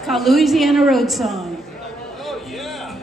It's called Louisiana Road Song. Oh, yeah.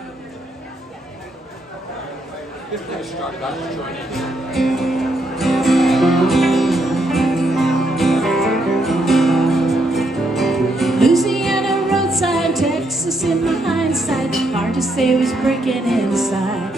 Louisiana roadside, Texas in my hindsight. Hard to say was breaking inside.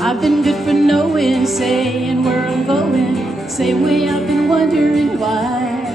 I've been good for knowing, saying where I'm going. Same way I've been wondering why.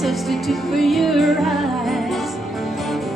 Substitute for your eyes.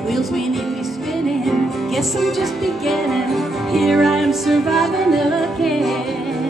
Wheels beneath me spinning, guess I'm just beginning. Here I am surviving again.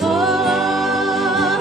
Oh,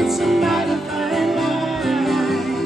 it's a mighty fine line.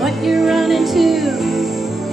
What you're running to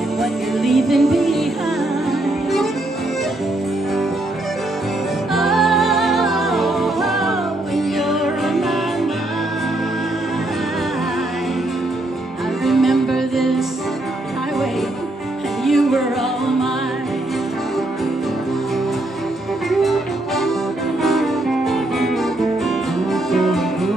and what you're leaving behind.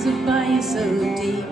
is a fire so deep.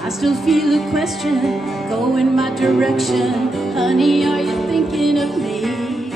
I still feel a question go in my direction. Honey, are you thinking of me?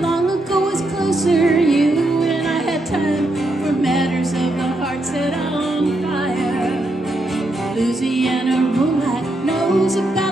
Long ago was closer, you and I had time For matters of the heart set on fire. Louisiana moonlight knows about